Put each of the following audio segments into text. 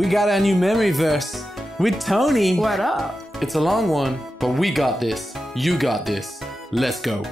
we got our new memory verse with Tony. What up? It's a long one, but we got this. You got this. Let's go.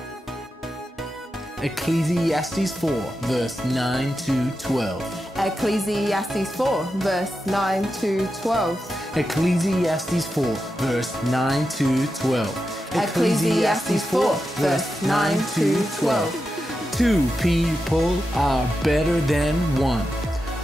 Ecclesiastes 4, verse 9 to 12. Ecclesiastes 4, verse 9 to 12. Ecclesiastes 4, verse 9 to 12. Ecclesiastes 4, verse 9 to 12. Two people are better than one.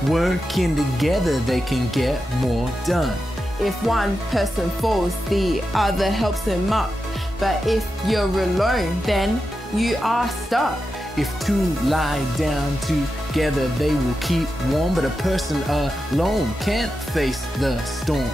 Working together, they can get more done. If one person falls, the other helps him up. But if you're alone, then you are stuck. If two lie down together, they will keep warm. But a person alone can't face the storm.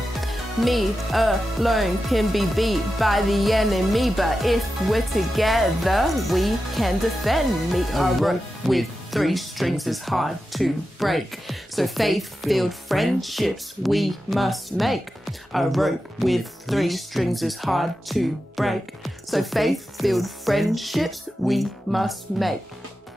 Me alone can be beat by the enemy, but if we're together, we can defend me. A rope with three strings is hard to break. So faith-filled friendships we must make. A rope with three strings is hard to break. So faith-filled friendships we must make.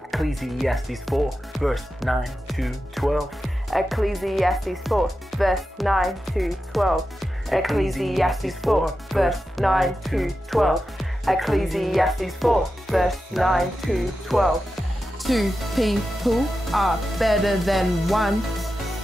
Ecclesiastes 4, verse 9 to 12. Ecclesiastes 4, verse 9 to 12. Ecclesiastes 4, verse 9 to 12. Ecclesiastes 4, verse 9 to 12. Two people are better than one.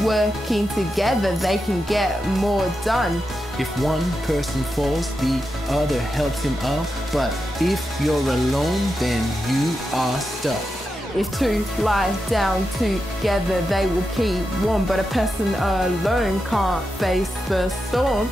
Working together, they can get more done. If one person falls, the other helps him up. But if you're alone, then you are stuck. If two lie down together, they will keep warm. But a person alone can't face the storm.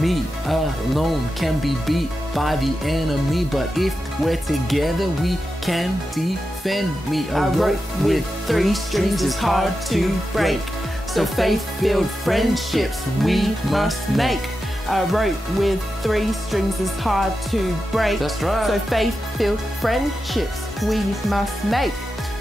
Me alone can be beat by the enemy, but if we're together, we can defend me. A rope with three strings is hard to break. So faith-filled friendships we must make. A rope with three strings is hard to break. That's right. So faith-filled friendships we must make.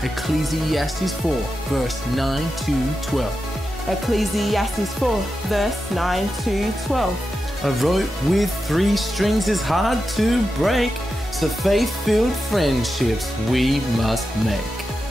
Ecclesiastes 4, verse 9 to 12. Ecclesiastes 4, verse 9 to 12. A rope with three strings is hard to break, so faith-filled friendships we must make.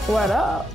What up?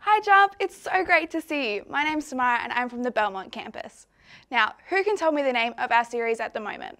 Hi Jump, it's so great to see you. My name's Samara and I'm from the Belmont campus. Now, who can tell me the name of our series at the moment?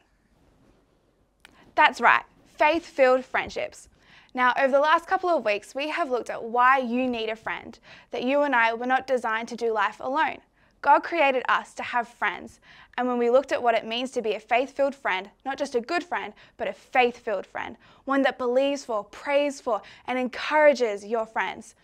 That's right, Faith-Filled Friendships. Now, over the last couple of weeks, we have looked at why you need a friend, that you and I were not designed to do life alone. God created us to have friends. And when we looked at what it means to be a faith filled friend, not just a good friend, but a faith filled friend, one that believes for, prays for, and encourages your friends.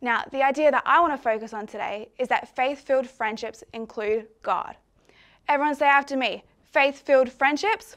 Now, the idea that I want to focus on today is that faith filled friendships include God. Everyone say after me faith filled friendships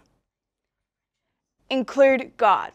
include God.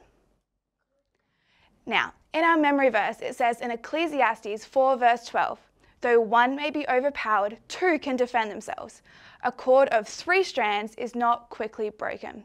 Now, in our memory verse, it says in Ecclesiastes 4, verse 12, though one may be overpowered, two can defend themselves. A cord of three strands is not quickly broken.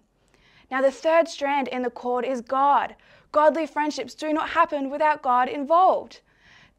Now, the third strand in the cord is God. Godly friendships do not happen without God involved.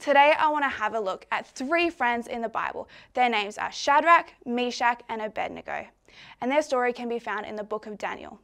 Today, I want to have a look at three friends in the Bible. Their names are Shadrach, Meshach, and Abednego, and their story can be found in the book of Daniel.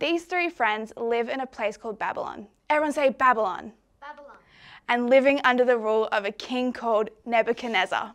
These three friends live in a place called Babylon. Everyone say Babylon. Babylon. And living under the rule of a king called Nebuchadnezzar.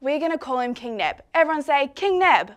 We're going to call him King Neb. Everyone say King Neb.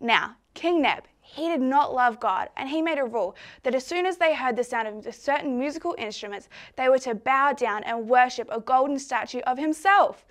Now, King Neb, he did not love God, and he made a rule that as soon as they heard the sound of certain musical instruments, they were to bow down and worship a golden statue of himself.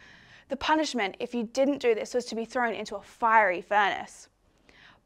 The punishment, if you didn't do this, was to be thrown into a fiery furnace.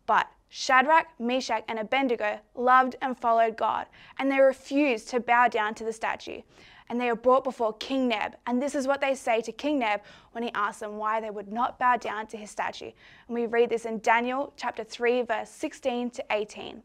But Shadrach, Meshach, and Abednego loved and followed God, and they refused to bow down to the statue. And they were brought before King Neb, and this is what they say to King Neb when he asks them why they would not bow down to his statue. And we read this in Daniel chapter 3, verse 16 to 18.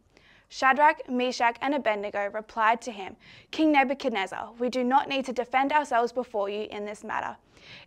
Shadrach, Meshach, and Abednego replied to him, King Nebuchadnezzar, we do not need to defend ourselves before you in this matter.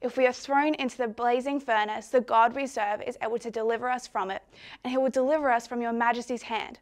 If we are thrown into the blazing furnace, the God we serve is able to deliver us from it, and he will deliver us from your majesty's hand.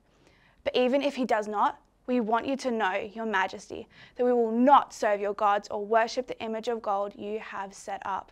But even if he does not, we want you to know, your majesty, that we will not serve your gods or worship the image of gold you have set up.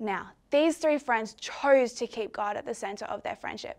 Now, these three friends chose to keep God at the center of their friendship.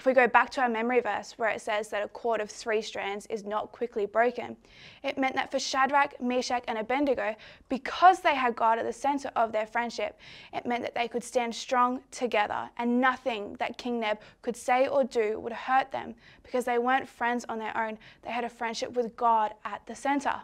If we go back to our memory verse where it says that a cord of three strands is not quickly broken, it meant that for Shadrach, Meshach, and Abednego, because they had God at the center of their friendship, it meant that they could stand strong together and nothing that King Neb could say or do would hurt them because they weren't friends on their own. They had a friendship with God at the center.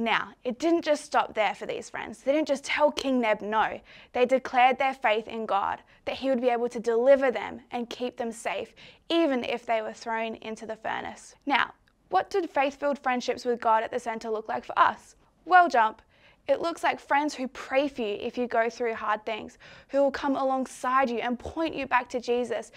Now, it didn't just stop there for these friends. They didn't just tell King Neb no. They declared their faith in God, that he would be able to deliver them and keep them safe, even if they were thrown into the furnace. Now, what did faith filled friendships with God at the center look like for us? Well, jump. It looks like friends who pray for you if you go through hard things, who will come alongside you and point you back to Jesus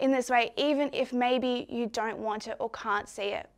in this way, even if maybe you don't want it or can't see it.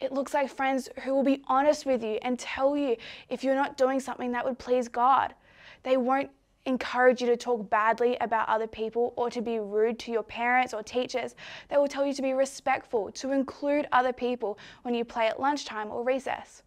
It looks like friends who will be honest with you and tell you if you're not doing something that would please God. They won't encourage you to talk badly about other people or to be rude to your parents or teachers. They will tell you to be respectful, to include other people when you play at lunchtime or recess.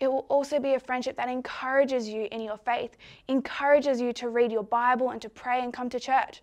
It will also be a friendship that encourages you in your faith, encourages you to read your Bible and to pray and come to church.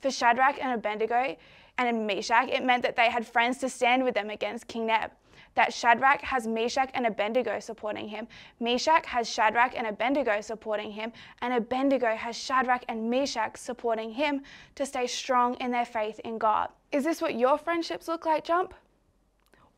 For Shadrach and Abednego and Meshach, it meant that they had friends to stand with them against King Neb that Shadrach has Meshach and Abednego supporting him. Meshach has Shadrach and Abednego supporting him. And Abednego has Shadrach and Meshach supporting him to stay strong in their faith in God. Is this what your friendships look like, Jump?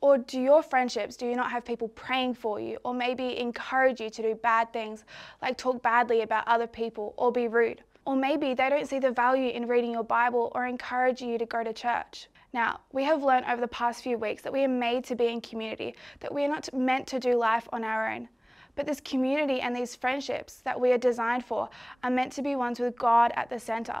Or do your friendships, do you not have people praying for you or maybe encourage you to do bad things like talk badly about other people or be rude? Or maybe they don't see the value in reading your Bible or encourage you to go to church. Now, we have learned over the past few weeks that we are made to be in community, that we are not meant to do life on our own. But this community and these friendships that we are designed for are meant to be ones with God at the center.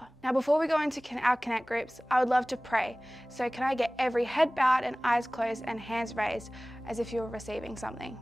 Now, before we go into our Connect groups, I would love to pray. So, can I get every head bowed and eyes closed and hands raised as if you were receiving something?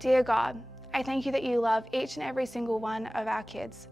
Dear God, I thank you that you love each and every single one of our kids.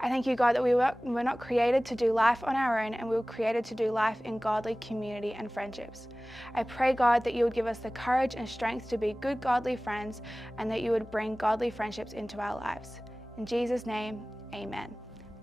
I thank you, God, that we were, were not created to do life on our own and we were created to do life in godly community and friendships. I pray, God, that you would give us the courage and strength to be good, godly friends and that you would bring godly friendships into our lives. In Jesus' name, amen.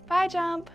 Bye, Jump.